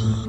Oh!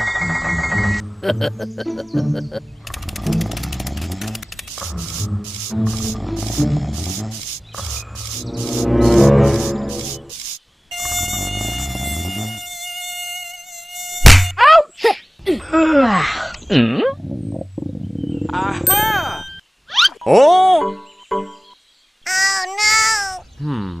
Oh no! Hmm.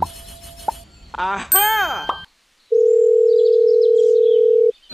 Aha!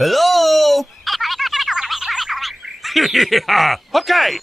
Hello? yeah. Okay.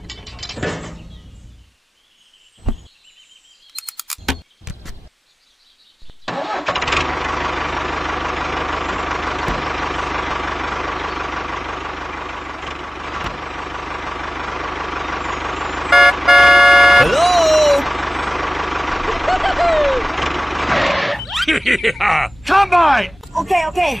Yeah. Combine. Okay, okay.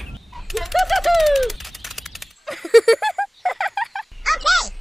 Okay,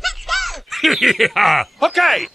let's go! yeah. Okay.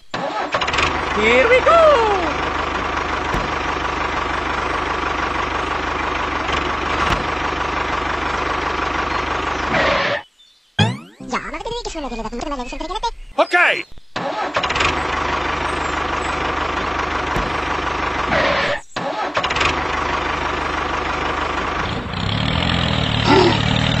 Here we go! Okay.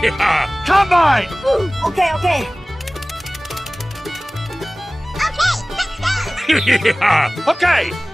Combine! Okay, okay. Okay, let's go. okay!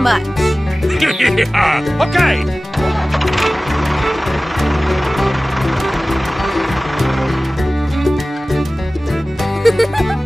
Much. okay!